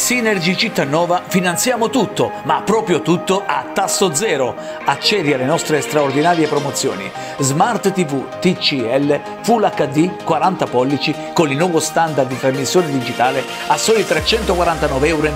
Synergy Cittanova finanziamo tutto, ma proprio tutto a tasso zero. Accedi alle nostre straordinarie promozioni. Smart TV TCL Full HD 40 pollici con il nuovo standard di trasmissione digitale a soli 349,99 euro.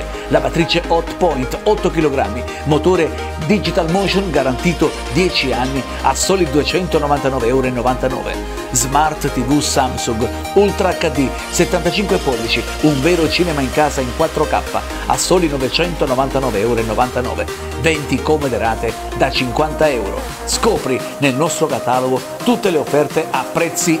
Lavatrice Hot Point 8 kg, motore Digital Motion garantito 10 anni a soli 299,99 euro. Smart TV Samsung Ultra HD 75 pollici, un vero cinema in casa in 4K a soli 999,99 euro, 20 comode rate da 50 euro. Scopri nel nostro catalogo tutte le offerte a prezzi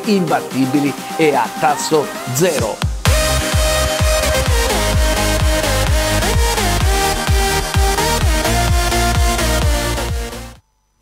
imbattibili e a tasso zero.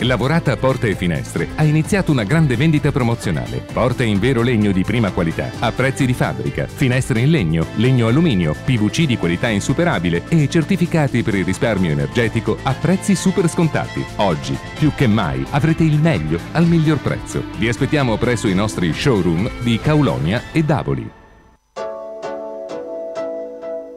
Lavorata a Porte e Finestre ha iniziato una grande vendita promozionale. Porte in vero legno di prima qualità, a prezzi di fabbrica, finestre in legno, legno alluminio, PVC di qualità insuperabile e certificati per il risparmio energetico a prezzi super scontati. Oggi, più che mai, avrete il meglio al miglior prezzo. Vi aspettiamo presso i nostri showroom di Caulonia e Davoli.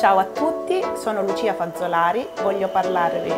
Ciao a tutti, sono Lucia Fazzolari, voglio parlarvi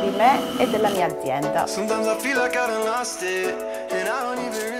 di me e della mia azienda.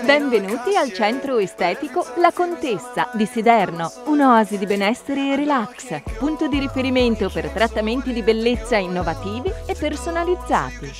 Benvenuti al centro estetico La Contessa di Siderno, un'oasi di benessere e relax, punto di riferimento per trattamenti di bellezza innovativi e personalizzati.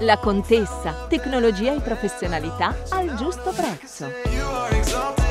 La Contessa, tecnologia e professionalità al giusto prezzo.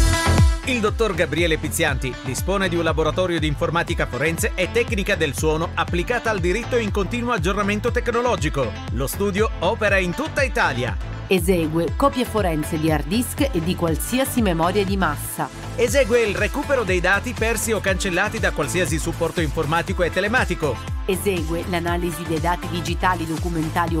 Il dottor Gabriele Pizzianti dispone di un laboratorio di informatica forense e tecnica del suono applicata al diritto in continuo aggiornamento tecnologico. Lo studio opera in tutta Italia. Esegue copie forense di hard disk e di qualsiasi memoria di massa. Esegue il recupero dei dati persi o cancellati da qualsiasi supporto informatico e telematico. Esegue l'analisi dei dati digitali, documentali o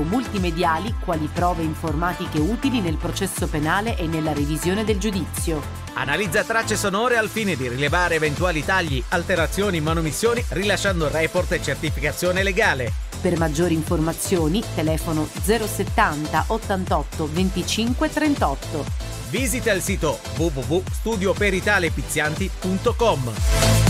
multimediali quali prove informatiche utili nel processo penale e nella revisione del giudizio. Analizza tracce sonore al fine di rilevare eventuali tagli, alterazioni, manomissioni, rilasciando report e certificazione legale. Per maggiori informazioni telefono 070 88 25 38. Visita il sito www.studioperitalepizianti.com.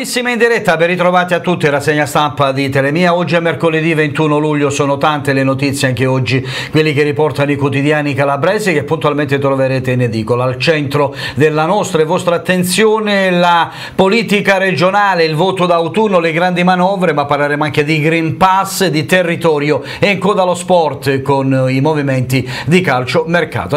Puntualissima in diretta, ben ritrovati a tutti, rassegna stampa di Telemia. Oggi è mercoledì 21 luglio, sono tante le notizie anche oggi, quelli che riportano i quotidiani calabresi che puntualmente troverete in edicola. Al centro della nostra e vostra attenzione la politica regionale, il voto d'autunno, le grandi manovre, ma parleremo anche di Green Pass, di territorio e in coda allo sport con i movimenti di calcio mercato.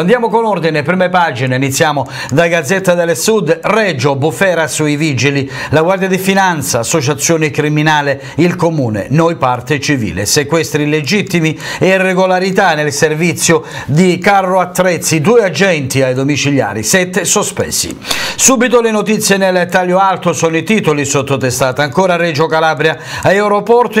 Andiamo con ordine, prime pagine, iniziamo da Gazzetta del Sud, Reggio, bufera sui vigili, la Guardia di Finanza, associazione criminale, il Comune, noi parte civile, sequestri illegittimi e irregolarità nel servizio di carro attrezzi, due agenti ai domiciliari, sette sospesi. Subito le notizie nel taglio alto sono i titoli sottotestata, ancora Reggio Calabria, aeroporto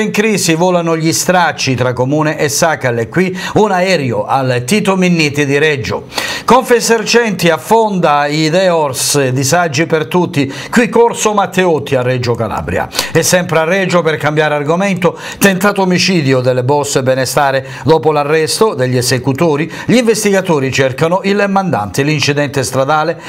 in crisi, volano gli stracci tra Comune e Sacale, qui un aereo al Tito Minniti di Reggio. Confesercenti affonda i Deors, disagi per tutti, qui Corso Matteotti Reggio Calabria. E sempre a Reggio, per cambiare argomento, tentato omicidio delle boss benestare dopo l'arresto degli esecutori, gli investigatori cercano il mandante, l'incidente stradale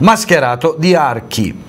mascherato di archi.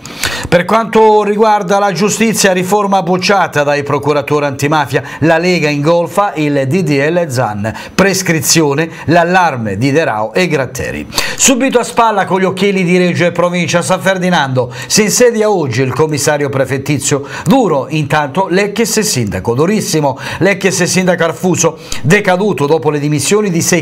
Per quanto riguarda la giustizia, riforma bocciata dai procuratori antimafia, la Lega ingolfa il DDL Zan, prescrizione, l'allarme di Derao e Gratteri. Subito a spalla con gli occhiali di Reggio e provincia San Ferdinando si insedia oggi il commissario prefettizio. Duro intanto l'ex sindaco, durissimo l'ex sindaco Arfuso, decaduto dopo le dimissioni di sei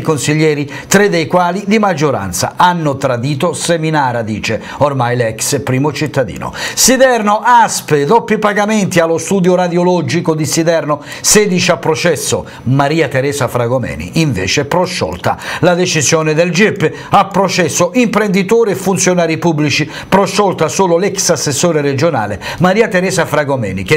consiglieri, tre dei quali di maggioranza. Hanno tradito Seminara, dice ormai l'ex primo cittadino. Siderno, Aspe, doppi pagamenti allo studio radiologico di Siderno, 16 a processo. Maria Teresa Fragomeni invece prosciolta. La decisione del GIP a processo imprenditori e funzionari pubblici, prosciolta solo l'ex assessore regionale Maria Teresa Fragomeni, che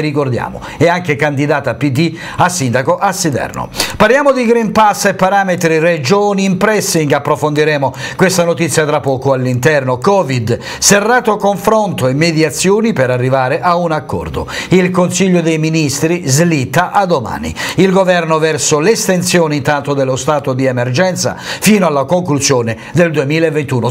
ricordiamo è anche candidata PD a sindaco a Siderno. Parliamo di Green Pass e parametri regioni in pressing, approfondiremo questa notizia tra poco all'interno. Covid, serrato confronto e mediazioni per arrivare a un accordo. Il Consiglio dei Ministri slitta a domani. Il governo verso l'estensione intanto dello stato di emergenza fino alla conclusione del 2021.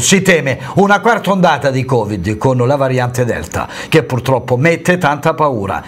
Si teme una quarta ondata di Covid con la variante Delta che purtroppo mette tanta paura.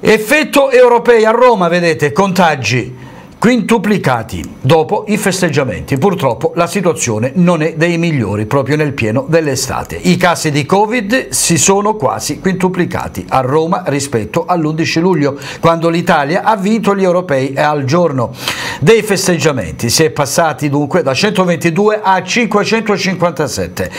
Effetto europei a Roma, vedete, contagi quintuplicati dopo i festeggiamenti. Purtroppo la situazione non è dei migliori proprio nel pieno dell'estate. I casi di Covid si sono quasi quintuplicati a Roma rispetto all'11 luglio, quando l'Italia ha vinto gli europei al giorno dei festeggiamenti. Si è passati dunque da 122 a 557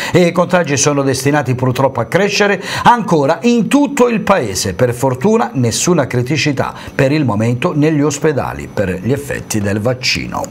e i contagi sono destinati purtroppo a crescere ancora in tutto il paese. Per fortuna nessuna criticità per il momento negli ospedali per gli effetti effetti del vaccino.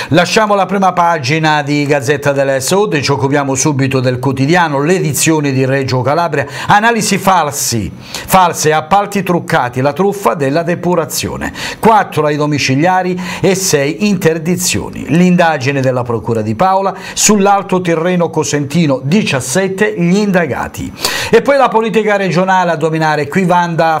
Lasciamo la prima pagina di Gazzetta delle Sud, ci occupiamo subito del quotidiano, l'edizione di Reggio Calabria, analisi falsi, false, appalti truccati, la truffa della depurazione, 4 ai domiciliari e 6 interdizioni, l'indagine della Procura di Paola, sull'Alto Tirreno Cosentino 17 gli indagati. E poi la politica regionale a dominare, qui Vanda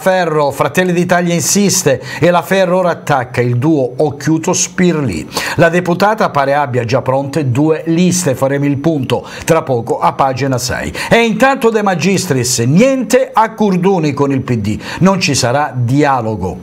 Ferro, Fratelli d'Italia insiste e la Ferro ora attacca il duo Occhiuto Spirli. La deputata pare abbia già pronte due liste, faremo il punto tra poco a pagina 6. E intanto De Magistris, niente a Curduni con il PD, non ci sarà dialogo.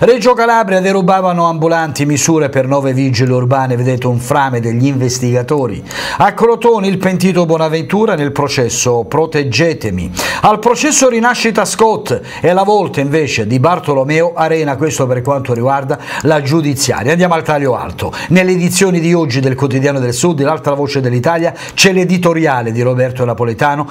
Reggio Calabria derubavano ambulanti misure per nove vigili urbane, vedete un frame degli investigatori. A Crotone il pentito Bonaventura nel processo Proteggetemi. Al processo Rinascita Scott e la volta invece di Bartolomeo Arena, questo per quanto riguarda la giudiziaria. Andiamo al taglio alto. Nelle edizioni di oggi del Quotidiano del Sud, l'altra voce dell'Italia, c'è l'editoriale di Roberto Napoletano,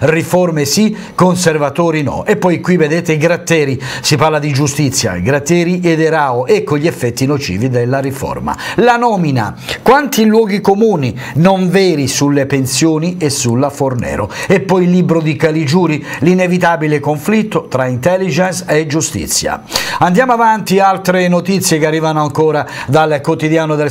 riforme sì, conservatori no. E poi qui vedete i Gratteri, si parla di giustizia, Gratteri ed Erao, ecco gli effetti nocivi della riforma. La nomina, quanti luoghi comuni non veri sulle pensioni e sulla Fornero. E poi il libro di Caligiuri, l'inevitabile conflitto tra intelligence e giustizia. Andiamo avanti, altre notizie che arrivano ancora dal quotidiano del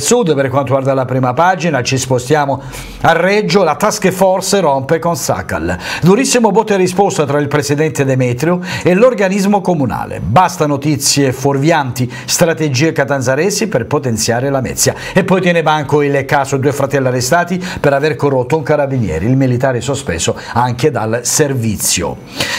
Sud per quanto riguarda la prima pagina, ci spostiamo a Reggio, la task force rompe con Sacal. Durissimo botte e risposta tra il presidente Demetrio e l'organismo comunale. Basta notizie fuorvianti strategie catanzaresi per potenziare la Mezia. E poi tiene banco il caso due fratelli arrestati per aver corrotto un carabiniere, il militare sospeso anche dal servizio.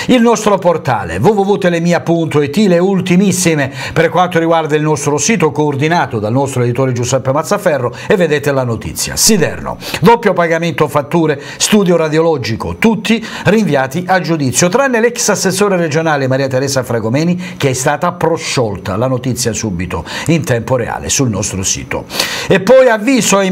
Il nostro portale www.telemia.it, le ultimissime per quanto riguarda il nostro sito coordinato dal nostro editore Giuseppe Mazzaferro e vedete la notizia. Siderno, doppio pagamento fatture, studio radiologico, tutti rinviati a giudizio, tranne l'ex assessore regionale Maria Teresa Fragomeni che è stata prosciolta. La notizia subito in tempo reale sul nostro sito. E poi avviso ai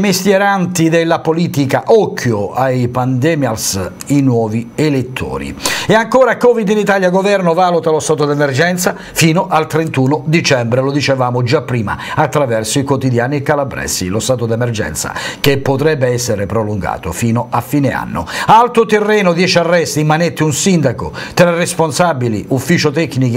mestieranti della politica, occhio ai pandemials, i nuovi elettori. E ancora Covid in Italia, governo valuta lo stato d'emergenza fino al 31 dicembre, lo dicevamo già prima attraverso i quotidiani calabresi, lo stato d'emergenza che potrebbe essere prolungato fino a fine anno. Alto terreno, 10 arresti, in manette un sindaco, tre responsabili, ufficio tecnico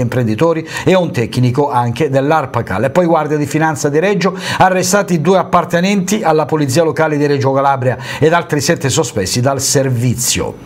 imprenditori e un tecnico anche del dell'Arpacal e poi Guardia di Finanza di Reggio, arrestati due appartenenti alla Polizia Locale di Reggio Calabria ed altri sette sospetti dal servizio.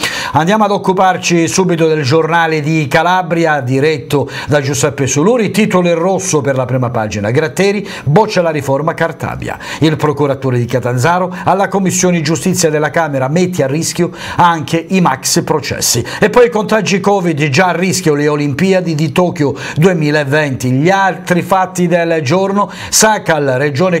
Andiamo ad occuparci subito del giornale di Calabria diretto da Giuseppe Soluri, titolo in rosso per la prima pagina, Gratteri boccia la riforma Cartabia. Il procuratore di Catanzaro alla Commissione Giustizia della Camera mette a rischio anche i max processi. E poi i contagi Covid, già a rischio le Olimpiadi di Tokyo 2020, gli, altri fatti del giorno, Sacal, Regione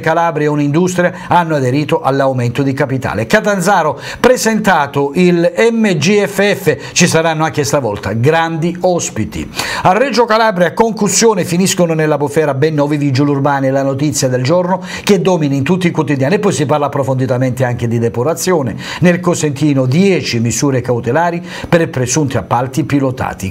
Calabria e Un'Industria hanno aderito all'aumento di capitale. Catanzaro presentato il MGFF, ci saranno anche stavolta grandi ospiti. A Reggio Calabria concussione finiscono nella bufera ben nove vigili urbani, la notizia del giorno che domina in tutti i quotidiani e poi si parla approfonditamente anche di depurazione. Nel Cosentino 10 misure cautelari per presunti appalti pilotati.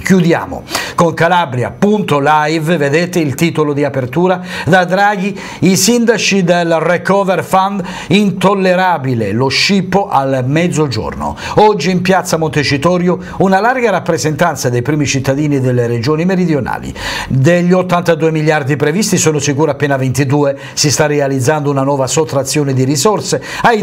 Chiudiamo con Calabria.live, vedete il titolo di apertura, da Draghi i sindaci del Recover Fund intollerabile lo scippo al mezzogiorno. Oggi in piazza Montecitorio una larga rappresentanza dei primi cittadini delle regioni meridionali. Degli 82 miliardi previsti sono sicuro appena 22, si sta realizzando una nuova sottrazione di risorse ai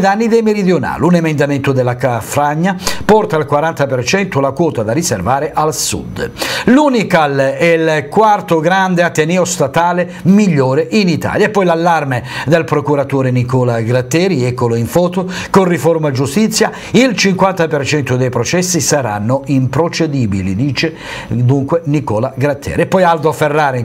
danni dei meridionali. Un emendamento della Cafragna porta al 40% la quota da riservare al sud. L'Unical è il quarto grande ateneo statale migliore in Italia. E poi l'allarme del procuratore Nicola Gratteri, eccolo in foto, con riforma giustizia il 50% dei processi saranno improcedibili, dice dunque Nicola Gratteri. E poi Aldo Ferrari in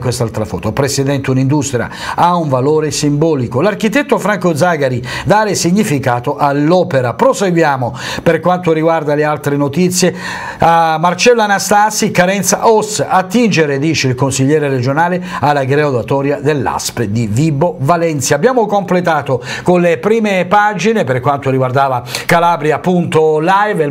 quest'altra foto, presidente un'industria, ha un valore simbolico. L'architetto Franco Zagari, dare significato all'opera. Proseguiamo per quanto riguarda le altre notizie. Uh, Marcello Anastasi, carenza OS, attingere, dice il consigliere regionale, alla graduatoria dell'ASP di Vibo Valencia. Abbiamo completato con le prime pagine per quanto riguardava Calabria.live, è il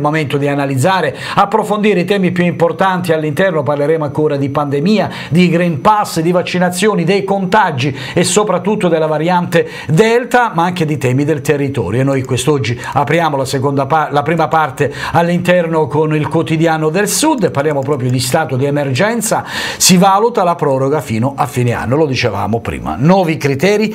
momento di analizzare, approfondire i temi più importanti all'interno, parleremo ancora di pandemia, di Green Pass, di vaccinazioni, dei contagi e soprattutto della variante Delta, ma anche di temi del territorio. E noi quest'oggi apriamo la, seconda la prima parte all'interno con il quotidiano del Sud, parliamo proprio di stato di emergenza, si valuta la proroga fino a fine anno, lo dicevamo prima. Nuovi criteri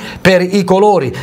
per i colori.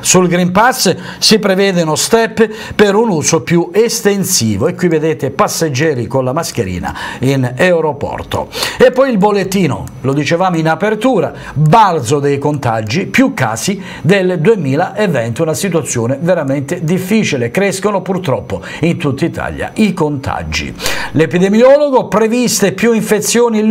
Sul Green Pass si prevedono step per un uso più estensivo e qui vedete passeggeri con la mascherina in aeroporto. E poi il bollettino, lo dicevamo in apertura, balzo dei contagi, più casi del 2020, una situazione veramente difficile, crescono purtroppo in tutta Italia i contagi. L'epidemiologo previste più infezioni in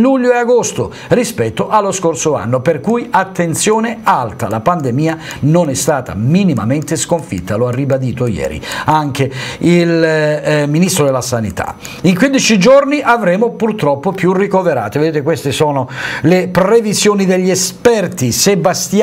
luglio e agosto rispetto allo scorso anno, per cui attenzione alta, la pandemia non è stata minimamente sconfitta, lo ha ribadito ieri anche il eh, Ministro della Sanità. In 15 giorni avremo purtroppo più ricoverati, vedete queste sono le previsioni degli esperti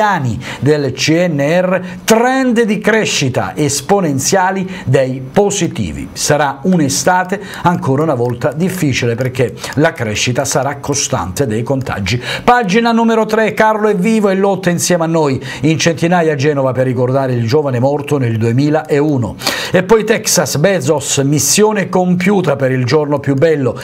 sebastiani del CNR, trend di crescita esponenziali dei positivi. Sarà un'estate ancora una volta difficile perché la crescita sarà costante dei contagi. Pagina numero 3, Carlo è vivo e lotta insieme a noi in centinaia a Genova per ricordare il giovane morto nel 2001. E poi Texas, Bezos, missione compiuta per il giorno più bello.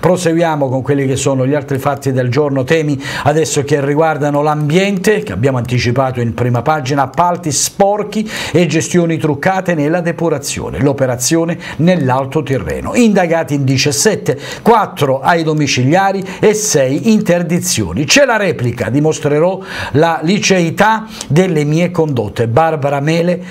Proseguiamo con quelli che sono gli altri fatti del giorno, temi adesso che riguardano l'ambiente, che abbiamo anticipato in prima pagina, appalti sporchi e gestioni truccate nella depurazione, l'operazione nell'alto Tirreno. Indagati in 17, 4 ai domiciliari e 6 interdizioni. C'è la replica, dimostrerò la liceità delle mie condotte. Barbara Mele,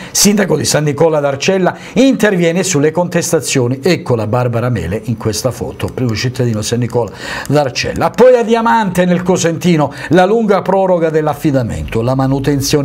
sindaco di San Nicola d'Arcella, interviene sulle contestazioni. Ecco la Barbara Mele in questa foto, primo cittadino San Nicola d'Arcella. Poi a Diamante nel Cosentino la lunga proroga dell'affidamento, la manutenzione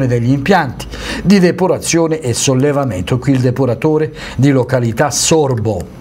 degli impianti di depurazione e sollevamento. Qui il depuratore di località Sorbo.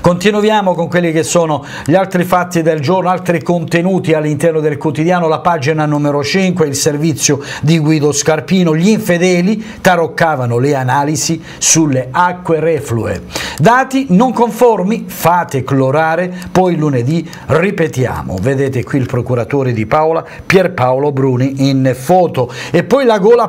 Continuiamo con quelli che sono gli altri fatti del giorno, altri contenuti all'interno del quotidiano, la pagina numero 5, il servizio di Guido Scarpino, gli infedeli taroccavano le analisi sulle acque reflue. Dati non conformi, fate clorare, poi lunedì ripetiamo. Vedete qui il procuratore di Paola, Pierpaolo Bruni in foto. E poi la gola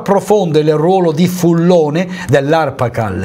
profonda, il ruolo di fullone dell'Arpacal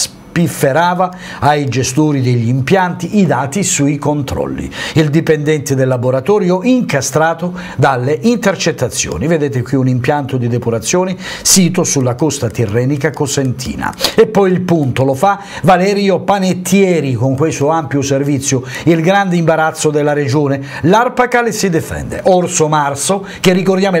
spifferava ai gestori degli impianti i dati sui controlli. Il dipendente del laboratorio incastrato dalle intercettazioni. Vedete qui un impianto di depurazione sito sulla costa tirrenica cosentina. E poi il punto lo fa Valerio Panettieri con questo ampio servizio, il grande imbarazzo della regione. L'Arpacale si difende. Orso Marso, che ricordiamo è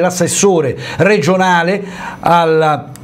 l'assessore regionale al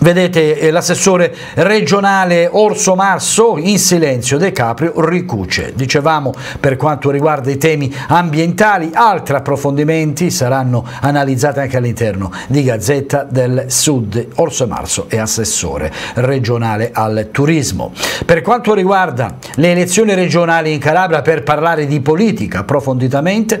Vedete eh, l'assessore regionale Orso Marso in silenzio De Caprio ricuce. Dicevamo per quanto riguarda i temi ambientali, altri approfondimenti saranno analizzati anche all'interno di Gazzetta del Sud. Orso Marso è assessore regionale al turismo. Per quanto riguarda le elezioni regionali in Calabria, per parlare di politica approfonditamente,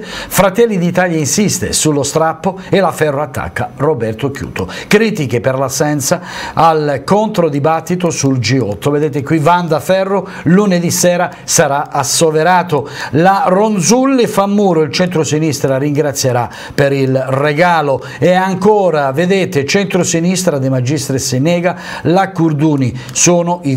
Fratelli d'Italia insiste sullo strappo e la ferro attacca Roberto Chiuto. Critiche per l'assenza al controdibattito sul G8. Vedete qui Vanda Ferro lunedì sera sarà assoverato. La Ronzulli fa muro, il centro-sinistra ringrazierà per il regalo e ancora vedete centro-sinistra De Magistris se nega, la Curduni sono i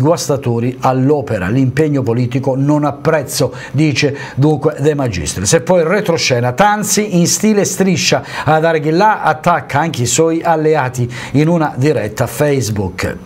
guastatori all'opera, l'impegno politico non apprezzo, dice dunque De Magistris. E poi retroscena, Tanzi in stile striscia ad Arghillà attacca anche i suoi alleati in una diretta Facebook.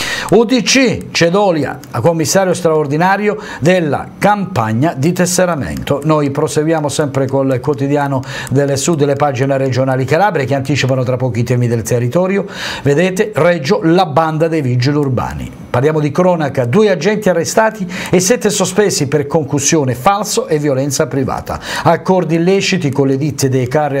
UDC Cedolia, commissario straordinario della campagna di tesseramento. Noi proseguiamo sempre col quotidiano delle Sud, le pagine regionali Calabria che anticipano tra pochi i temi del territorio. Vedete, Reggio, la banda dei vigili urbani. Parliamo di cronaca, due agenti arrestati e sette sospesi per concussione, falso e violenza privata. Accordi illeciti con le ditte dei carri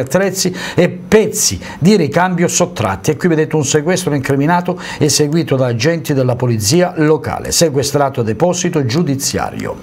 attrezzi e pezzi di ricambio sottratti. E qui vedete un sequestro incriminato eseguito da agenti della polizia locale, sequestrato deposito giudiziario.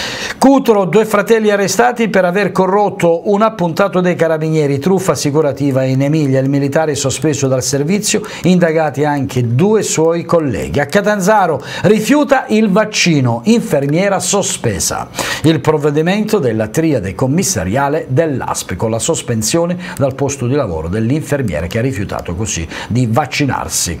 Cutro, due fratelli arrestati per aver corrotto un appuntato dei carabinieri, truffa assicurativa in Emilia, il militare sospeso dal servizio, indagati anche due suoi colleghi. A Catanzaro rifiuta il vaccino, infermiera sospesa. Il provvedimento della triade commissariale dell'ASP con la sospensione dal posto di lavoro dell'infermiere che ha rifiutato così di vaccinarsi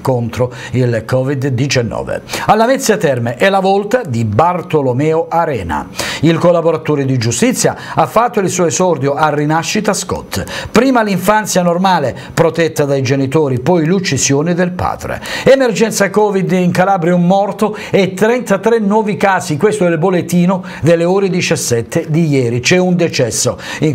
contro il Covid-19. Alla Vezia Terme è la volta di Bartolomeo Arena. Il collaboratore di giustizia ha fatto il suo esordio a Rinascita Scott. Prima l'infanzia normale, protetta dai genitori, poi l'uccisione del padre. Emergenza Covid in Calabria un morto e 33 nuovi casi, questo è il bollettino delle ore 17 di ieri. C'è un decesso in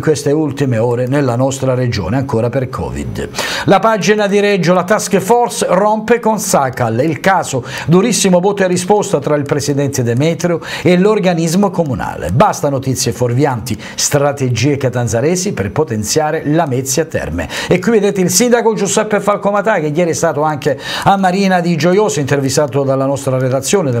queste ultime ore nella nostra regione, ancora per Covid. La pagina di Reggio, la task force rompe con Sacal, il caso durissimo voto e risposta tra il presidente Demetrio e l'organismo comunale. Basta notizie fuorvianti, strategie catanzaresi per potenziare la Mezzia Terme. E qui vedete il sindaco Giuseppe Falcomatà che ieri è stato anche a Marina di Gioioso, intervistato dalla nostra redazione da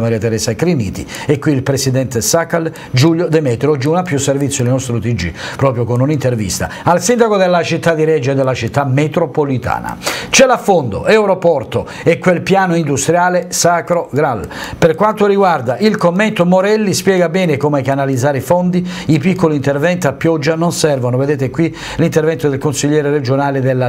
Maria Teresa Criniti e qui il presidente Sacal Giulio Demetrio, oggi una più servizio del nostro TG, proprio con un'intervista al sindaco della città di Reggio e della città metropolitana. C'è l'affondo, aeroporto e quel piano industriale Sacro Graal. Per quanto riguarda il commento Morelli spiega bene come canalizzare i fondi, i piccoli interventi a pioggia non servono. Vedete qui l'intervento del consigliere regionale della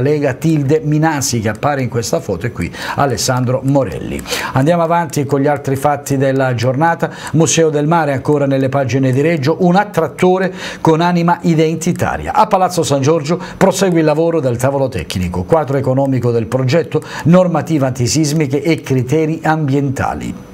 Lega Tilde Minasi che appare in questa foto e qui Alessandro Morelli. Andiamo avanti con gli altri fatti della giornata. Museo del Mare ancora nelle pagine di Reggio, un attrattore con anima identitaria. A Palazzo San Giorgio prosegue il lavoro del tavolo tecnico, quadro economico del progetto, normative antisismiche e criteri ambientali.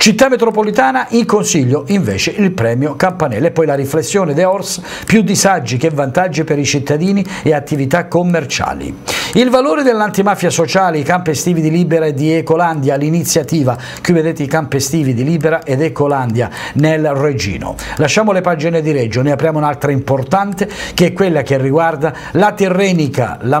Città metropolitana in consiglio invece il premio Campanelle e poi la riflessione de Ors più disagi che vantaggi per i cittadini e attività commerciali. Il valore dell'antimafia sociale, i campi estivi di Libera e di Ecolandia, l'iniziativa, qui vedete i campi estivi di Libera ed Ecolandia nel Regino. Lasciamo le pagine di Reggio, ne apriamo un'altra importante che è quella che riguarda la Tirrenica, la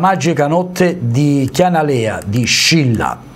magica notte di Chianalea di Scilla.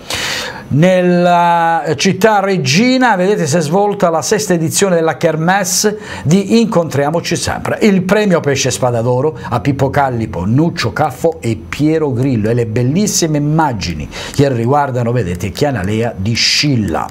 Nella città regina, vedete, si è svolta la sesta edizione della Kermesse di Incontriamoci Sempre. Il premio Pesce Spada d'Oro a Pippo Callipo, Nuccio Caffo e Piero Grillo e le bellissime immagini che riguardano, vedete, Chianalea di Scilla.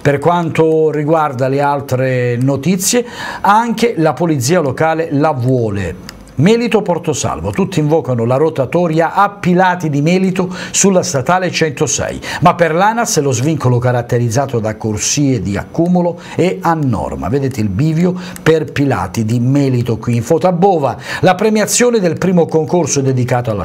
Per quanto riguarda le altre notizie, anche la polizia locale la vuole Melito Portosalvo, tutti invocano la rotatoria a Pilati di Melito sulla statale 106, ma per l'ANAS lo svincolo caratterizzato da corsie di accumulo è a norma. Vedete il bivio per Pilati di Melito qui in foto a Bova, la premiazione del primo concorso dedicato alla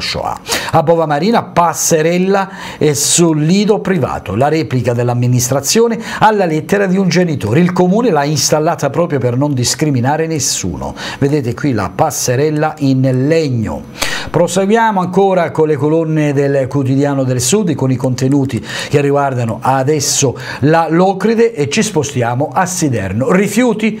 Shoah. A Bova Marina passerella e sul lido privato, la replica dell'amministrazione alla lettera di un genitore. Il comune l'ha installata proprio per non discriminare nessuno. Vedete qui la passerella campanella in legno. Proseguiamo ancora con le colonne del quotidiano del Sud con i contenuti che riguardano adesso la Locride e ci spostiamo a Siderno. Rifiuti?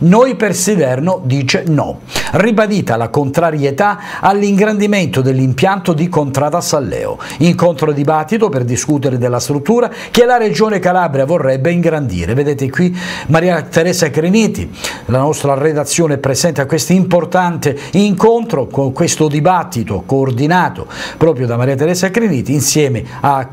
Noi per Siderno dice no. Ribadita la contrarietà all'ingrandimento dell'impianto di Contrada Salleo. Incontro dibattito per discutere della struttura che la Regione Calabria vorrebbe ingrandire. Vedete qui Maria Teresa Creniti, la nostra redazione presente a questo importante incontro con questo dibattito coordinato proprio da Maria Teresa Creniti insieme a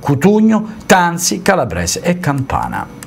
Cutugno, Tanzi, Calabrese e Campana.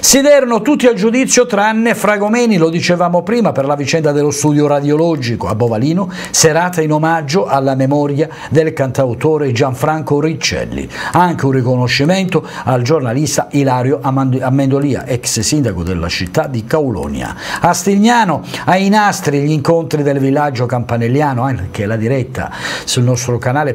Siderno tutti a giudizio tranne Fragomeni, lo dicevamo prima, per la vicenda dello studio radiologico a Bovalino, serata in omaggio alla memoria del cantautore Gianfranco Riccelli. Anche un riconoscimento al giornalista Ilario Amendolia, ex sindaco della città di Caulonia. A Stignano, ai nastri, gli incontri del villaggio campanelliano, anche la diretta sul nostro canale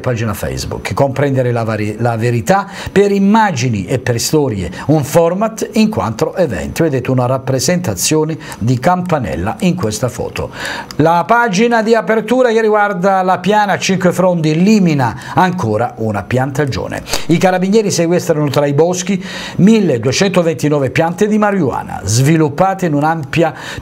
pagina Facebook. Comprendere la, la verità per immagini e per storie, un format in quattro eventi. Vedete una rappresentazione di Campanella in questa foto. La pagina di apertura che riguarda la piana Cinque Frondi elimina ancora una piantagione. I carabinieri sequestrano tra i boschi 1229 piante di marijuana sviluppate in un'ampia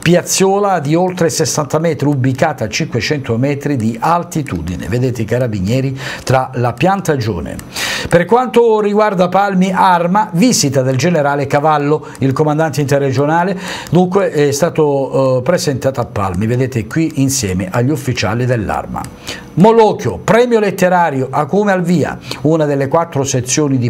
piazzola di oltre 60 metri ubicata a 500 metri di altitudine. Vedete i carabinieri tra la piantagione. Per quanto riguarda Palmi Arma, visita del generale Cavallo il comandante interregionale, dunque è stato eh, presentato a Palmi, vedete qui insieme agli ufficiali dell'arma. Molochio, premio letterario Acume al Via, una delle quattro sezioni di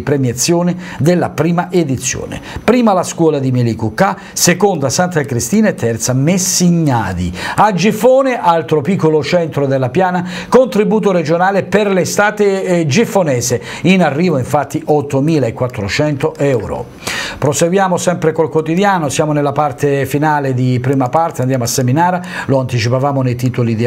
premiazione della prima edizione. Prima la scuola di Melicucà, seconda Santa Cristina e terza Messignadi. A Gifone, altro piccolo centro della piana, contributo regionale per l'estate eh, gifonese. In arrivo infatti 8.400 euro. Proseguiamo sempre col quotidiano, siamo nella parte finale di prima parte, andiamo a Seminara, lo anticipavamo nei titoli di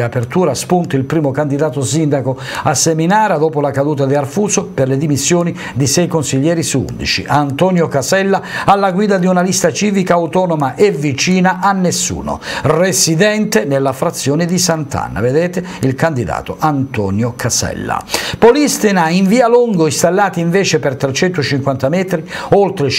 apertura, spunto il primo candidato sindaco a Seminara dopo la caduta di Arfuso per le dimissioni di sei consiglieri su 11. Antonio Casella alla guida di una lista civica autonoma e vicina a nessuno, residente nella frazione di Sant'Anna, vedete il candidato Antonio Casella. Polistena in via Longo installati invece per 350 metri oltre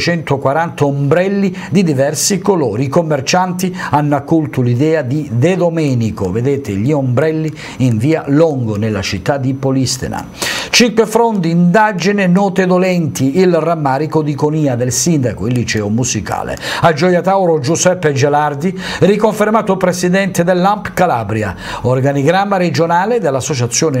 540 ombrelli di diversi colori. I commercianti hanno accolto l'idea di De Domenico, vedete gli ombrelli in via Longo nella città di Polistena. Cinque fronti, indagine, note dolenti, il rammarico di Conia del sindaco, il liceo musicale. A Gioia Tauro Giuseppe Gelardi, riconfermato presidente dell'AMP Calabria, organigramma regionale dell'Associazione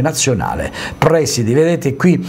Nazionale. Presidi, vedete qui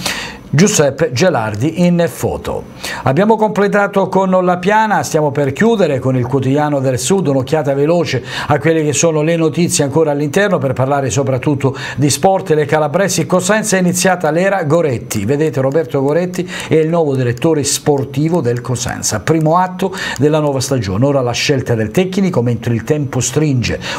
Giuseppe Gelardi in foto. Abbiamo completato con la piana, stiamo per chiudere con il quotidiano del Sud, un'occhiata veloce a quelle che sono le notizie ancora all'interno per parlare soprattutto di sport le calabresi. Cosenza è iniziata l'era Goretti, vedete Roberto Goretti è il nuovo direttore sportivo del Cosenza, primo atto della nuova stagione, ora la scelta del tecnico mentre il tempo stringe,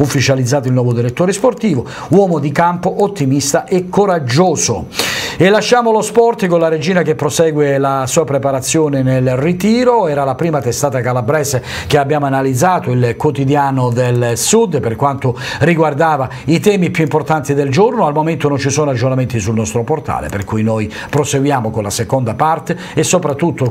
ufficializzato il nuovo direttore sportivo, uomo di campo ottimista e coraggioso. E lasciamo lo sport con la regina che prosegue la sua preparazione nel ritiro, era la prima testata calabrese che abbiamo analizzato, il quotidiano del Sud per quanto riguardava i temi più importanti del giorno, al momento non ci sono aggiornamenti sul nostro portale per cui noi proseguiamo con la seconda parte e soprattutto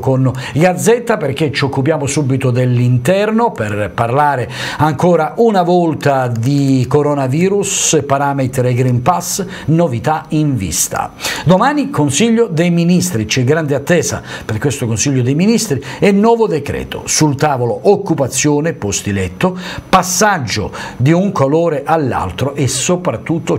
con Gazzetta perché ci occupiamo subito dell'interno per parlare ancora una volta di coronavirus, parametri Green Pass, novità in vista. Domani Consiglio dei Ministri, c'è grande attesa per questo Consiglio dei Ministri e nuovo decreto sul tavolo occupazione, posti letto, passaggio di un colore all'altro e soprattutto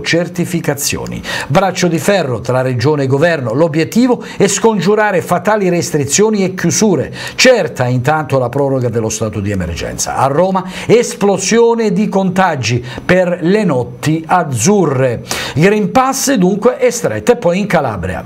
certificazioni. Braccio di ferro tra Regione e Governo, l'obiettivo è scongiurare fatali restrizioni e chiusure, certa intanto la proroga dello stato di emergenza. A Roma esplosione di contagi per le notti azzurre. Green Pass dunque è stretta e poi in Calabria,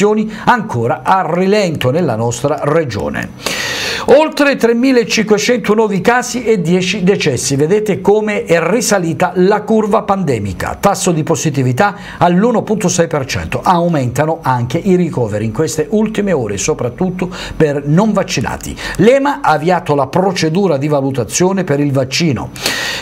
vaccinazioni ancora a rilento nella nostra regione. Oltre 3.500 nuovi casi e 10 decessi, vedete come è risalita la curva pandemica, tasso di positività all'1.6%, aumentano anche i ricoveri in queste ultime ore, soprattutto per non vaccinati. L'EMA ha avviato la procedura di valutazione per il vaccino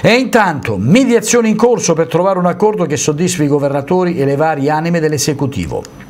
e intanto mediazione in corso per trovare un accordo che soddisfi i governatori e le varie anime dell'esecutivo.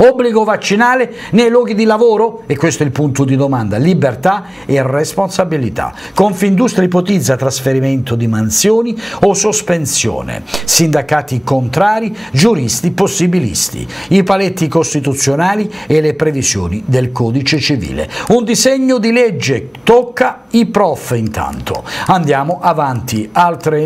Obbligo vaccinale nei luoghi di lavoro? E questo è il punto di domanda. Libertà e responsabilità. Confindustria ipotizza trasferimento di mansioni o sospensione. Sindacati contrari, giuristi possibilisti. I paletti costituzionali e le previsioni del codice civile. Un disegno di legge tocca i prof intanto. Andiamo avanti. Altre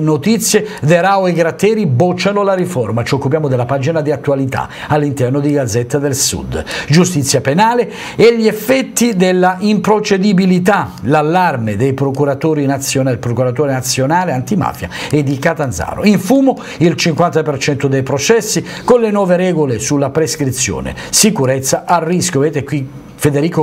notizie. De e Gratteri bocciano la riforma. Ci occupiamo della pagina di attualità all'interno di Gazzetta del Sud, giustizia penale e gli effetti della improcedibilità, l'allarme dei procuratori nazionali, procuratore nazionale antimafia e di Catanzaro. In fumo il 50% dei processi con le nuove regole sulla prescrizione, sicurezza a rischio, vedete qui Federico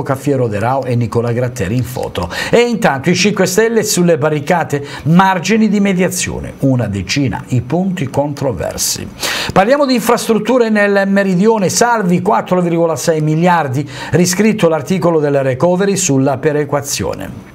Caffiero De Rao e Nicola Gratteri in foto. E intanto i 5 Stelle sulle barricate, margini di mediazione, una decina i punti controversi. Parliamo di infrastrutture nel meridione, salvi 4,6 miliardi, riscritto l'articolo del recovery sulla perequazione.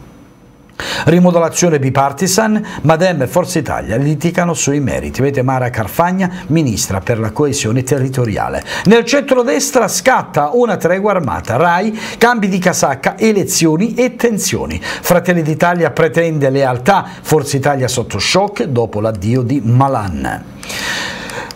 Rimodulazione bipartisan, Madem e Forza Italia litigano sui meriti. Vedete Mara Carfagna, ministra per la coesione territoriale. Nel centrodestra scatta una tregua armata, RAI, cambi di casacca, elezioni e tensioni. Fratelli d'Italia pretende lealtà, Forza Italia sotto shock dopo l'addio di Malan.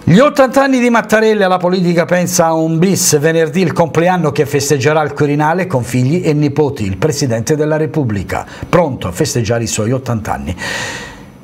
Gli 80 anni di Mattarella, la politica pensa a un bis, venerdì il compleanno che festeggerà il Quirinale con figli e nipoti, il Presidente della Repubblica, pronto a festeggiare i suoi 80 anni.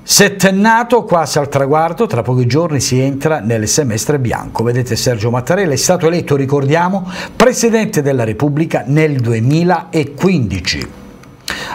Settennato, quasi al traguardo, tra pochi giorni si entra nel semestre bianco. Vedete Sergio Mattarella è stato eletto, ricordiamo, Presidente della Repubblica nel 2015.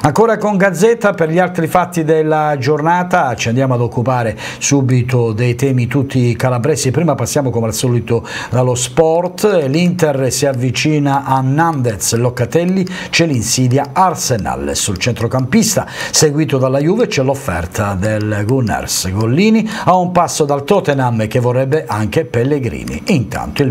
Ancora con Gazzetta per gli altri fatti della giornata ci andiamo ad occupare subito dei temi tutti calabresi. Prima passiamo come al solito dallo sport. L'Inter si avvicina a Nandez, Locatelli, c'è l'insidia Arsenal sul centrocampista, seguito dalla Juve c'è l'offerta del Gunners. Gollini a un passo dal Tottenham che vorrebbe anche Pellegrini. Intanto il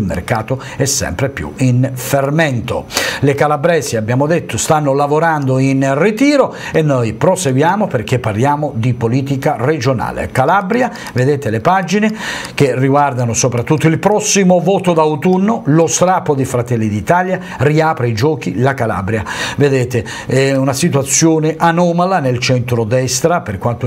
mercato è sempre più in fermento. Le calabresi, abbiamo detto, stanno lavorando in ritiro e noi proseguiamo perché parliamo di politica regionale. Calabria, vedete le pagine che riguardano soprattutto il prossimo voto d'autunno, lo strappo di Fratelli d'Italia riapre i giochi la Calabria. Vedete, è una situazione anomala nel centro-destra per quanto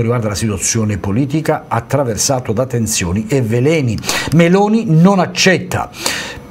riguarda la situazione politica, attraversato da tensioni e veleni. Meloni non accetta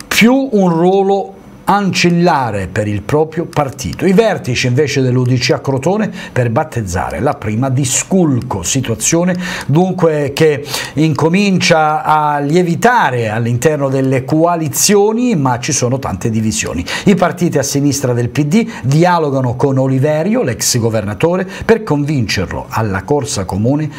più un ruolo ancillare per il proprio partito. I vertici invece dell'Udc a Crotone per battezzare la prima di Sculco, situazione dunque che incomincia a lievitare all'interno delle coalizioni ma ci sono tante divisioni. I partiti a sinistra del PD dialogano con Oliverio, l'ex governatore, per convincerlo alla corsa comune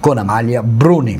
con Amalia Bruni.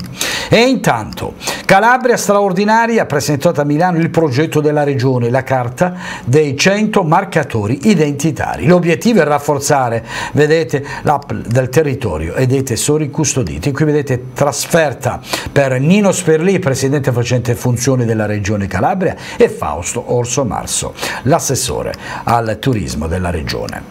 E intanto Calabria straordinaria ha presentato a Milano il progetto della regione, la carta dei 100 marcatori identitari. L'obiettivo è rafforzare, vedete, l'app del territorio e dei tesori custoditi. Qui vedete trasferta per Nino Sperlì, presidente facente funzioni della regione Calabria, e Fausto Orso Marso, l'assessore al turismo della regione.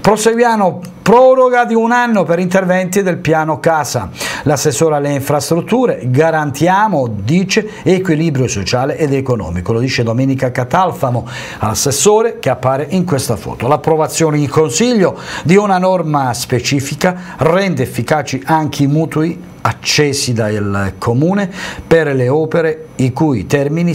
Proseguiamo, proroga di un anno per interventi del piano casa. L'assessore alle infrastrutture, garantiamo, dice, equilibrio sociale ed economico, lo dice Domenica Catalfamo, assessore assessore che appare in questa foto. L'approvazione in Consiglio di una norma specifica rende efficaci anche i mutui accesi dal Comune per le opere i cui termini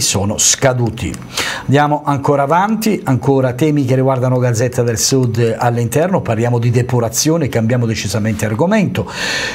sono scaduti. Andiamo ancora avanti, ancora temi che riguardano Gazzetta del Sud all'interno, parliamo di depurazione, cambiamo decisamente argomento.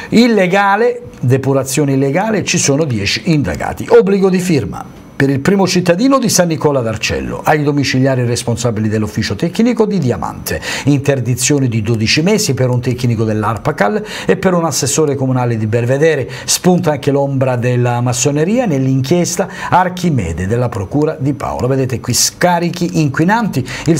Illegale, depurazione illegale, ci sono 10 indagati. Obbligo di firma per il primo cittadino di San Nicola d'Arcello, ai domiciliari responsabili dell'ufficio tecnico di Diamante, interdizione di 12 mesi per un tecnico dell'Arpacal e per un assessore comunale di Belvedere, spunta anche l'ombra della massoneria nell'inchiesta Archimede della Procura di Paolo. Vedete qui scarichi inquinanti, il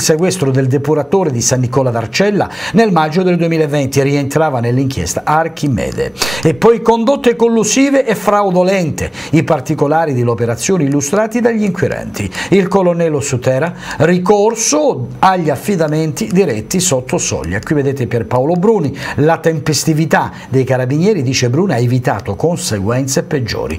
sequestro del depuratore di San Nicola d'Arcella nel maggio del 2020 rientrava nell'inchiesta Archimede. E poi condotte collusive e fraudolente, i particolari dell'operazione illustrati illustrati dagli inquirenti. Il colonnello Sutera ricorso agli affidamenti diretti sotto soglia. Qui vedete Pierpaolo Bruni, la tempestività dei carabinieri, dice Bruni, ha evitato conseguenze peggiori.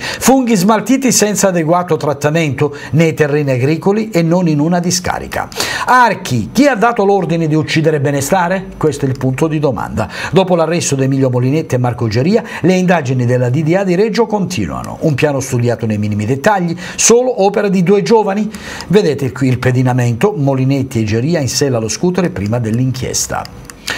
Funghi smaltiti senza adeguato trattamento nei terreni agricoli e non in una discarica. Archi, chi ha dato l'ordine di uccidere Benestare? Questo è il punto di domanda. Dopo l'arresto di Emilio Molinetti e Marco Geria, le indagini della DDA di Reggio continuano. Un piano studiato nei minimi dettagli, solo solo opera di due giovani? Vedete qui il pedinamento, Molinetti e Geria in sella allo scooter prima dell'inchiesta.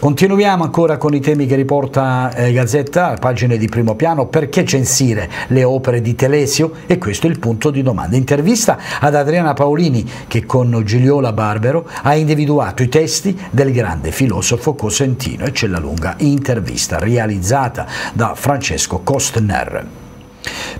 Continuiamo ancora con i temi che riporta eh, Gazzetta, pagine di primo piano, perché censire le opere di Telesio? E questo è il punto di domanda. Intervista ad Adriana Paolini che con Gigliola Barbero ha individuato i testi del grande filosofo cosentino e c'è la lunga intervista realizzata da Francesco Kostner.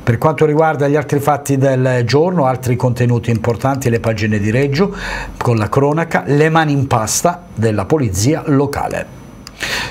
Per quanto riguarda gli altri fatti del giorno, altri contenuti importanti, le pagine di Reggio, con la cronaca, le mani in pasta della polizia locale.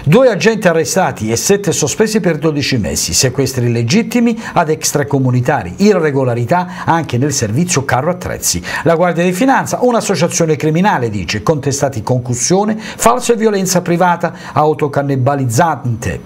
Due agenti arrestati e sette sospesi per 12 mesi, sequestri illegittimi ad extracomunitari, irregolarità anche nel servizio carro attrezzi. La Guardia di Finanza, un'associazione criminale, dice, contestati concussione, falso e violenza privata, autocannibalizzante,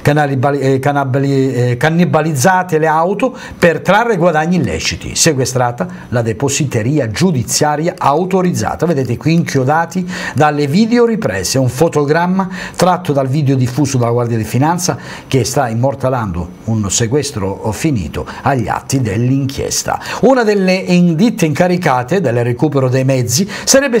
eh, eh, cannibalizzate le auto per trarre guadagni illeciti, sequestrata la depositeria giudiziaria autorizzata. Vedete qui inchiodati dalle video riprese, un fotogramma tratto dal video diffuso dalla Guardia di Finanza che sta immortalando un sequestro finito agli atti dell'inchiesta. Una delle ditte incaricate del recupero dei mezzi sarebbe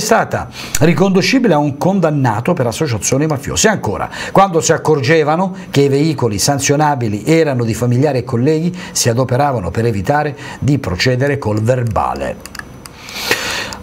stata riconducibile a un condannato per associazione mafiosa. E ancora, quando si accorgevano che i veicoli sanzionabili erano di familiari e colleghi, si adoperavano per evitare di procedere col verbale.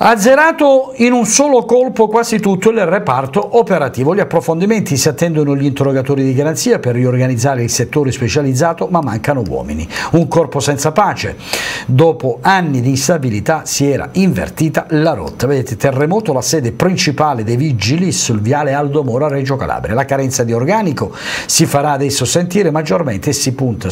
Azzerato in un solo colpo quasi tutto il reparto operativo. Gli approfondimenti si attendono gli interrogatori di garanzia per riorganizzare il settore specializzato, ma mancano uomini. Un corpo senza pace. Dopo anni di instabilità si era invertita la rotta. Vedete, terremoto, la sede principale dei vigili sul viale Aldo a Reggio Calabria. La carenza di organico si farà adesso sentire maggiormente e si punta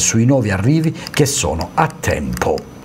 sui nuovi arrivi che sono a tempo.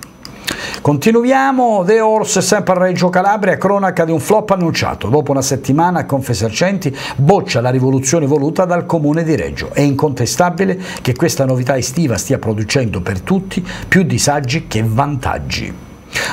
Continuiamo, The Horse sempre a Reggio Calabria, cronaca di un flop annunciato. Dopo una settimana Confesercenti boccia la rivoluzione voluta dal comune di Reggio. È incontestabile che questa novità estiva stia producendo per tutti più disagi che vantaggi.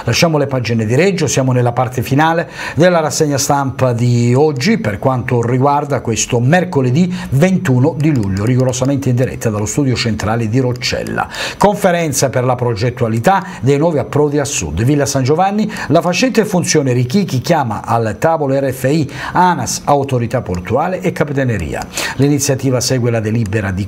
Lasciamo le pagine di Reggio, siamo nella parte finale della rassegna stampa di oggi per quanto riguarda questo mercoledì 21 di luglio, rigorosamente in diretta dallo studio centrale di Roccella. Conferenza per la progettualità dei nuovi approdi a sud. Villa San Giovanni, la facente funzione Richichi chiama al tavolo RFI, ANAS, Autorità Portuale e Capitaneria. L'iniziativa segue la delibera di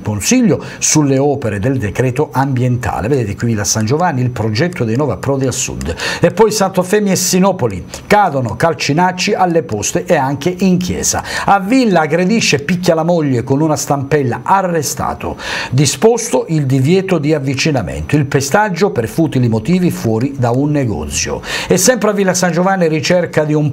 consiglio sulle opere del decreto ambientale. Vedete qui Villa San Giovanni, il progetto dei nuovi approdi a sud. Sud. E poi Sant'Ofemi e Sinopoli cadono calcinacci alle poste e anche in chiesa. A Villa aggredisce e picchia la moglie con una stampella, arrestato. Disposto il divieto di avvicinamento, il pestaggio per futili motivi fuori da un negozio. E sempre a Villa San Giovanni ricerca di un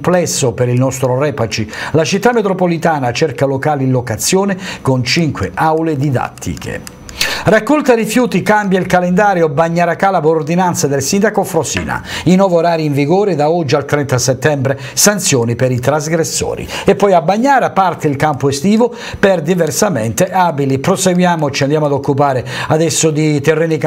plesso per il nostro Repaci. La città metropolitana cerca locali in locazione con cinque aule didattiche. Raccolta rifiuti cambia il calendario Bagnara Calabo ordinanza del sindaco Frosina. I nuovi orari in vigore da oggi al 30 settembre, sanzioni per i trasgressori. E poi a Bagnara parte il campo estivo per diversamente abili. Proseguiamo, ci andiamo ad occupare adesso di terreni che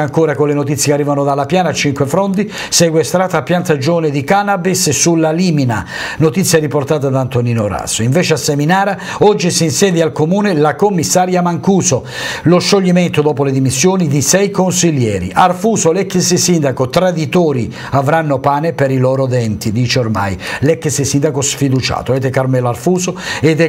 ancora con le notizie che arrivano dalla piana, 5 fronti, sequestrata piantagione di cannabis sulla Limina. Notizia riportata da Antonino Rasso. Invece a Seminara oggi si insedia al comune la commissaria Mancuso. Lo scioglimento dopo le dimissioni di sei consiglieri. Arfuso, l'ex sindaco, traditori avranno pane per i loro denti, dice ormai l'ex sindaco sfiduciato. Ed è Carmelo Arfuso ed è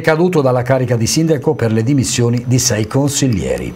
caduto dalla carica di sindaco per le dimissioni di sei consiglieri.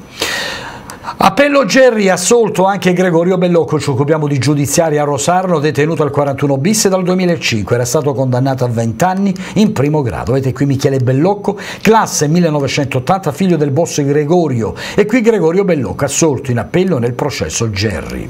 Appello Gerri, assolto anche Gregorio Bellocco, ci occupiamo di giudiziari a Rosarno, detenuto al 41 bis dal 2005, era stato condannato a 20 anni in primo grado. Vedete qui Michele Bellocco, classe 1980, figlio del boss Gregorio, e qui Gregorio Bellocco, assolto in appello nel processo Gerri.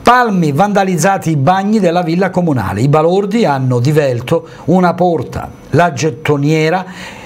Palmi, vandalizzati i bagni della villa comunale, i balordi hanno divelto una porta, la gettoniera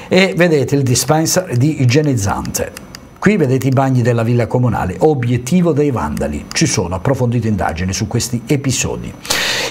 e vedete il dispenser di igienizzante. Qui vedete i bagni della villa comunale, obiettivo dei vandali. Ci sono approfondite indagini su questi episodi.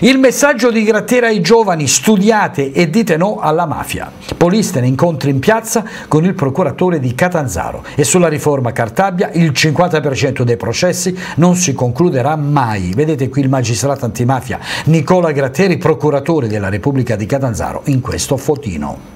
Il messaggio di Grattera ai giovani, studiate e dite no alla mafia. Polistene incontri in piazza con il procuratore di Catanzaro e sulla riforma Cartabia il 50% dei processi non si concluderà mai. Vedete qui il magistrato antimafia Nicola Gratteri, procuratore della Repubblica di Catanzaro, in questo fotino.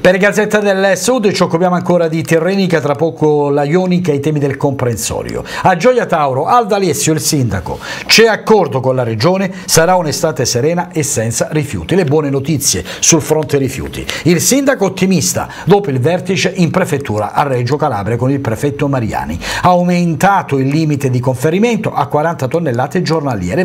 Per Gazzetta del Sud ci occupiamo ancora di Tirrenica, tra poco la Ionica e i temi del comprensorio. A Gioia Tauro, Alda Alessio, il sindaco, c'è accordo con la regione, sarà un'estate serena e senza rifiuti. Le buone notizie sul fronte rifiuti. Il sindaco ottimista dopo il vertice in prefettura a Reggio Calabria con il prefetto Mariani. Ha aumentato il limite di conferimento a 40 tonnellate giornaliere.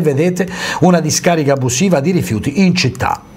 Vedete una discarica abusiva di rifiuti in città.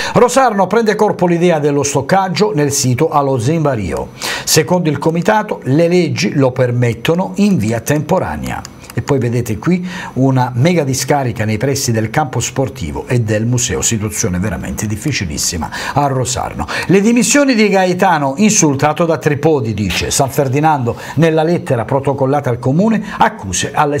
Rosarno prende corpo l'idea dello stoccaggio nel sito allo Zimbario. Secondo il comitato le leggi lo permettono in via temporanea. E poi vedete qui una mega discarica nei pressi del campo sportivo e del museo, situazione veramente difficilissima a Rosarno. Le dimissioni di Gaetano insultato da Tripodi, dice San Ferdinando nella lettera protocollata al comune, accuse al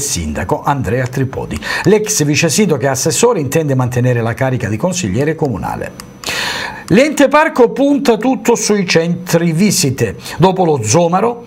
sindaco Andrea Tripodi. L'ex vice sindaco e assessore intende mantenere la carica di consigliere comunale. L'ente parco punta tutto sui centri visite. Dopo lo Zomaro,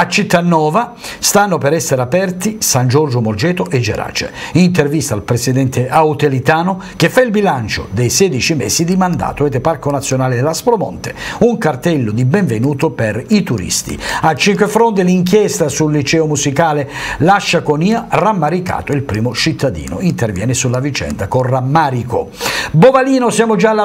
a Cittanova stanno per essere aperti San Giorgio Morgeto e Gerace. Intervista al presidente Autelitano che fa il bilancio dei 16 mesi di mandato ed Parco Nazionale della Spromonte, un cartello di benvenuto per i turisti. A Cinque Fronde l'inchiesta sul liceo musicale lascia Conia rammaricato il primo cittadino. Interviene sulla vicenda con rammarico. Bovalino siamo già alla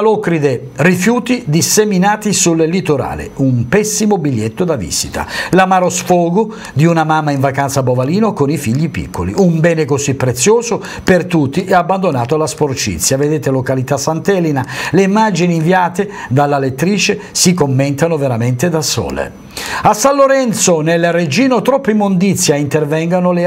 Locride, rifiuti disseminati sul litorale, un pessimo biglietto da visita. L'amaro sfogo di una mamma in vacanza a Bovalino con i figli piccoli. Un bene così prezioso per tutti e abbandonato alla sporcizia. Vedete località Sant'Elina, le immagini inviate dalla lettrice si commentano veramente da sole. A San Lorenzo, nel Regino, troppa immondizia, intervengano le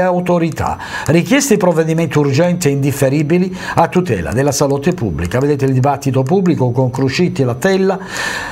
autorità. Richiesti provvedimenti urgenti e indifferibili a tutela della salute pubblica. Vedete il dibattito pubblico con Crucitti, La Tella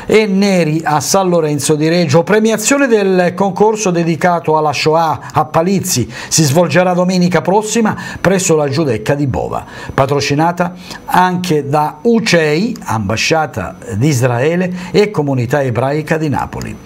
e Neri a San Lorenzo di Reggio. Premiazione del concorso dedicato alla Shoah a Palizzi si svolgerà domenica prossima presso la Giudecca di Bova, patrocinata anche da UCEI, ambasciata di Israele e comunità ebraica di Napoli.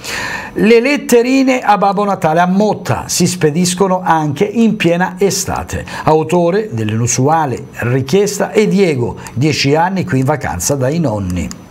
Le letterine a Babbo Natale a Motta si spediscono anche in piena estate. Autore dell'inusuale richiesta è Diego, 10 anni qui in vacanza dai nonni.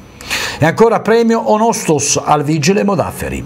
E ancora premio Onostos al vigile Modafferi,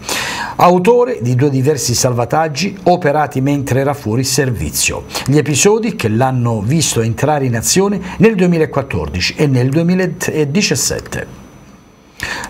autore di due diversi salvataggi operati mentre era fuori servizio. Gli episodi che l'hanno visto entrare in azione nel 2014 e nel 2017.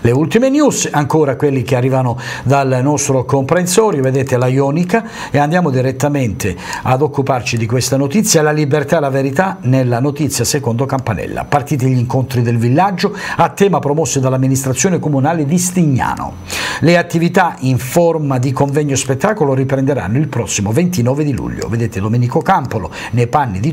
Le ultime news, ancora quelli che arrivano dal nostro comprensorio, vedete la Ionica e andiamo direttamente ad occuparci di questa notizia, la libertà e la verità nella notizia secondo Campanella. Partiti gli incontri del villaggio a tema promosso dall'amministrazione comunale di Stignano. Le attività in forma di convegno spettacolo riprenderanno il prossimo 29 di luglio. Vedete Domenico Campolo nei panni di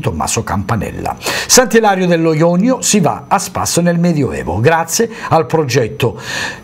Tommaso Campanella. Sant'Ilario dello Ionio si va a spasso nel Medioevo grazie al progetto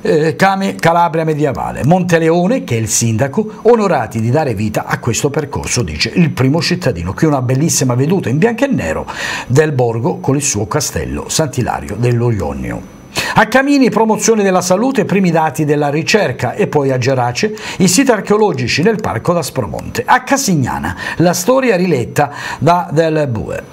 eh, Came Calabria Medievale. Monteleone, che è il sindaco, onorati di dare vita a questo percorso, dice il primo cittadino. Qui una bellissima veduta in bianco e nero del borgo con il suo castello Sant'Ilario dello Ionio. A Camini promozione della salute, primi dati della ricerca e poi a Gerace i siti archeologici nel parco d'Aspromonte. A Casignana la storia riletta da Del Bue.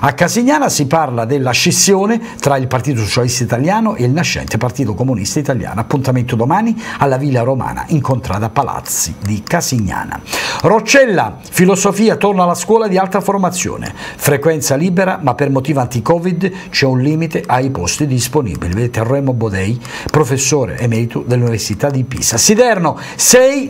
A Casignana si parla della scissione tra il Partito Socialista Italiano e il nascente Partito Comunista Italiano. Appuntamento domani alla Villa Romana in contrada Palazzi di Casignana. Roccella, filosofia torna alla scuola di alta formazione. Frequenza libera ma per motivi anti-Covid c'è un limite ai posti disponibili. Vedete Guglielmo Bodei, professore emerito dell'Università di Pisa. Siderno, sei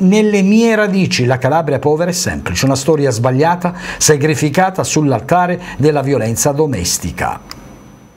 nelle mie radici, la Calabria povera e semplice, una storia sbagliata, sacrificata sull'altare della violenza domestica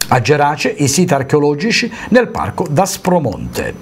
a Gerace i siti archeologici nel parco d'Aspromonte.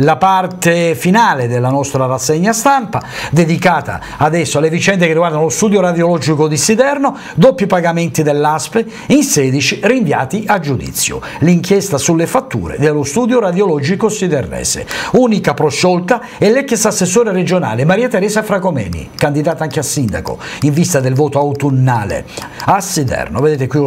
La parte finale della nostra rassegna stampa dedicata adesso alle vicende che riguardano lo studio radiologico di Siderno, doppi pagamenti dell'ASPE in 16 rinviati a giudizio. L'inchiesta sulle fatture dello studio radiologico sidernese. Unica prosciolta è l'ex assessore regionale Maria Teresa Fracomeni, candidata anche a sindaco in vista del voto autunnale a Siderno. Vedete qui lo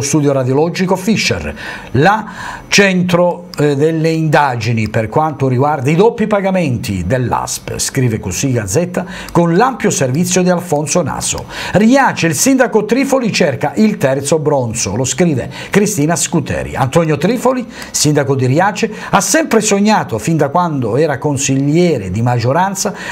studio radiologico Fischer, la centro eh, delle indagini per quanto riguarda i doppi pagamenti dell'ASP, scrive così Gazzetta, con l'ampio servizio di Alfonso Naso. Riace, il sindaco Trifoli cerca il terzo bronzo, lo scrive Cristina Scuteri. Antonio Trifoli, sindaco di Riace, ha sempre sognato, fin da quando era consigliere di maggioranza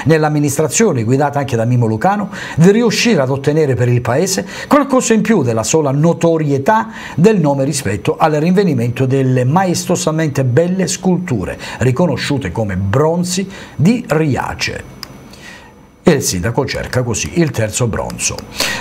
nell'amministrazione guidata anche da Mimo Lucano, di riuscire ad ottenere per il paese qualcosa in più della sola notorietà del nome rispetto al rinvenimento delle maestosamente belle sculture riconosciute come bronzi di Riace e il sindaco cerca così il terzo bronzo.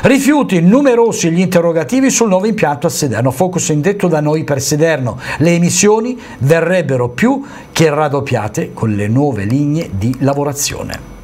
Rifiuti numerosi gli interrogativi sul nuovo impianto a Sederno, focus indetto da noi per Sederno. Le emissioni verrebbero più che raddoppiate con le nuove linee di lavorazione.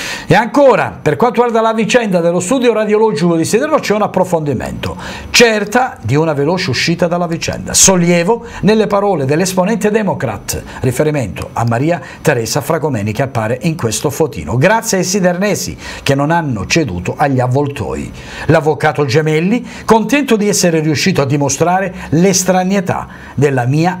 E ancora, per quanto riguarda la vicenda dello studio radiologico di Siderno c'è un approfondimento, certa di una veloce uscita dalla vicenda. Sollievo nelle parole dell'esponente Democrat, riferimento a Maria Teresa Fragomeni che appare in questo fotino. Grazie ai sidernesi che non hanno ceduto agli avvoltoi. L'avvocato Gemelli, contento di essere riuscito a dimostrare l'estraneità della mia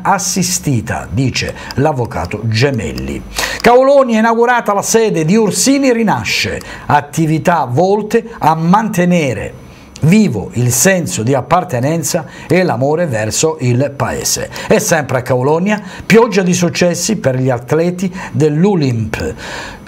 assistita, dice l'avvocato Gemelli. Caoloni ha inaugurata la sede di Ursini Rinaldi nasce attività volte a mantenere vivo il senso di appartenenza e l'amore verso il paese. E sempre a Caulonia, pioggia di successi per gli atleti dell'Ulimp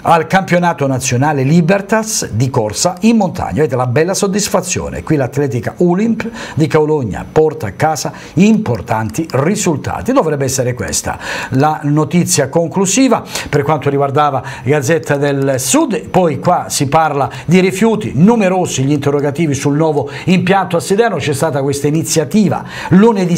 al campionato nazionale Libertas di corsa in montagna. Avete la bella soddisfazione, qui l'atletica Ulimp di Caologna porta a casa importanti risultati. Dovrebbe essere questa la notizia conclusiva per quanto riguardava Gazzetta del Sud, poi qua si parla di rifiuti, numerosi gli interrogativi sul nuovo impianto a Siderno, c'è stata questa iniziativa lunedì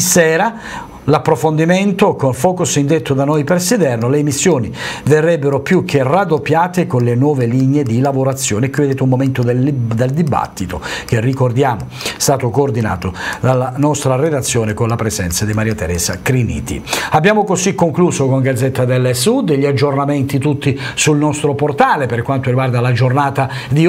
sera, L'approfondimento con focus indetto da noi per Sederno, le emissioni verrebbero più che raddoppiate con le nuove linee di lavorazione. Qui vedete un momento del, del dibattito che ricordiamo è stato coordinato dalla nostra redazione con la presenza di Maria Teresa Criniti. Abbiamo così concluso con Gazzetta del Sud, gli aggiornamenti tutti sul nostro portale per quanto riguarda la giornata di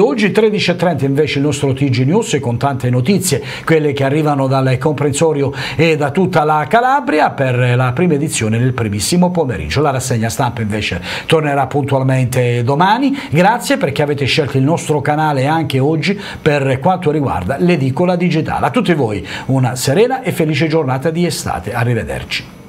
oggi, 13.30 invece il nostro TG News con tante notizie, quelle che arrivano dal comprensorio e da tutta la Calabria Calabria per la prima edizione nel primissimo pomeriggio. La rassegna stampa invece tornerà puntualmente domani. Grazie perché avete scelto il nostro canale anche oggi per quanto riguarda l'edicola digitale. A tutti voi una serena e felice giornata di estate. Arrivederci.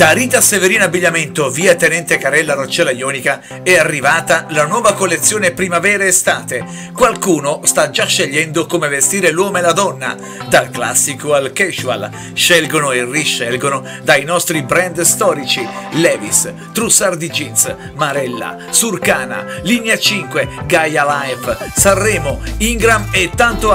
Da Rita Severina Abbigliamento, via Tenente Carella Roccella Ionica, è arrivata la nuova collezione primavera-estate. Qualcuno sta già scegliendo come vestire l'uomo e la donna, dal classico al casual. Scelgono e riscelgono dai nostri brand storici Levis, Trussardi Jeans, Marella, Surcana, Linea 5, Gaia Life, Sanremo, Ingram e tanto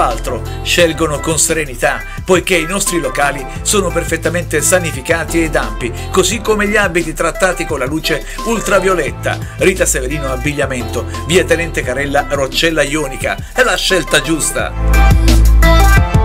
altro. Scelgono con serenità, poiché i nostri locali sono perfettamente sanificati ed ampi così come gli abiti trattati con la luce ultravioletta. Rita Severino Abbigliamento, via Tenente Carella, Roccella Ionica, è la scelta giusta.